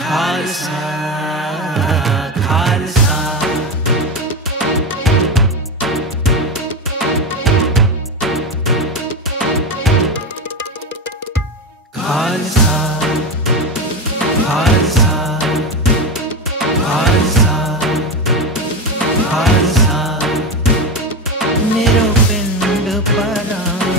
खालसा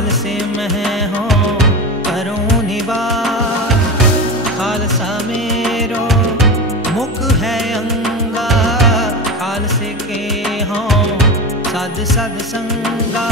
खालसे मैं हो, करूँ निवास खालसा मेरो मुख है अंगा। खालसे के हो, सद सद संगा।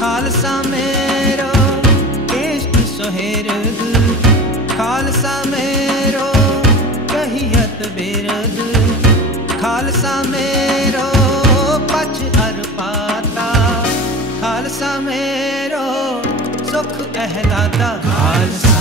खालसा मेरो केष्ट सुहेरद खालसा मेरो कहियत बिरद। खालसा मेरो सुख कहलाता। खालसा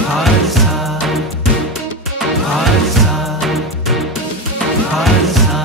खालसा खालसा खालसा।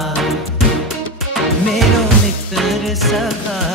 मेरो मित्र सखाई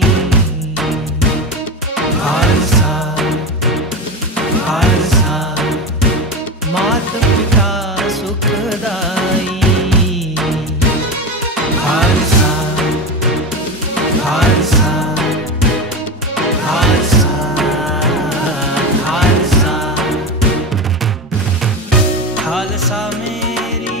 खालसा मेरी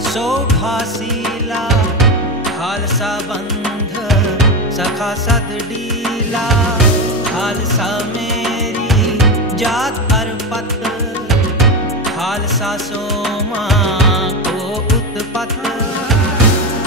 शोभाशीला खालसा बंध, सखा सत डीला खालसा मेरी, जात अर्पत। खालसा सोमा को उत्पत।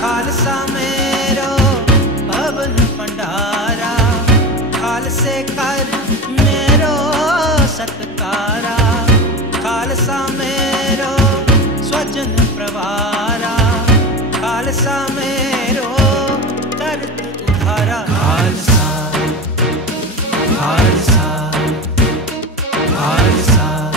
खालसा मेरो पवन भंडारा। खालसे कर मेरो सत्कारा। खालसा मेरो खालसा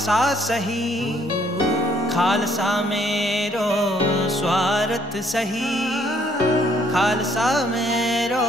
खालसा सही, खालसा मेरो स्वार्थ सही, खालसा मेरो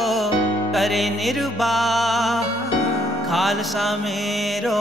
करे निर्वाह खालसा मेरो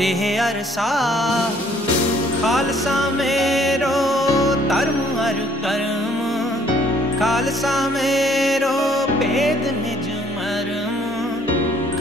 देह अरसा, खालसा मेरो धर्म अर कर्म, खालसा मेरो भेद निज मर्म,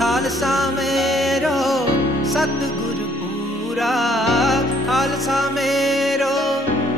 खालसा मेरो सतगुर पूरा खालसा मेरो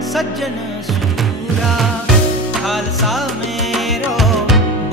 सज्जन सूरा। खालसा मेरो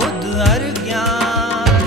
बुद्ध अर ज्ञान।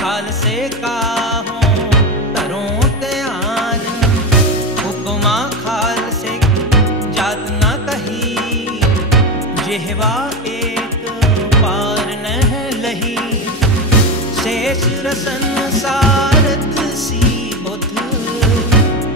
खालसे का हो, तरों ध्यान हुक्मा खालसे, जात न कही। जेहवा एक पार न लही। शेष रसन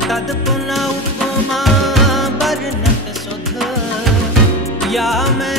තද පුන උපමා බරනක සොද යාමේ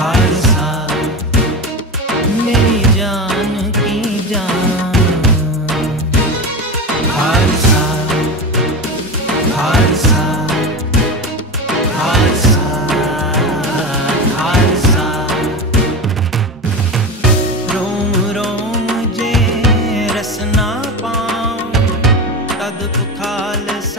eyes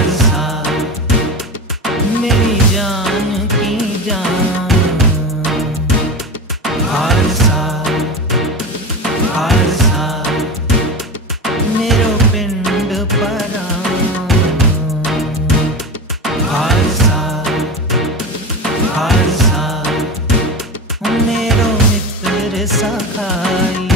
खालसा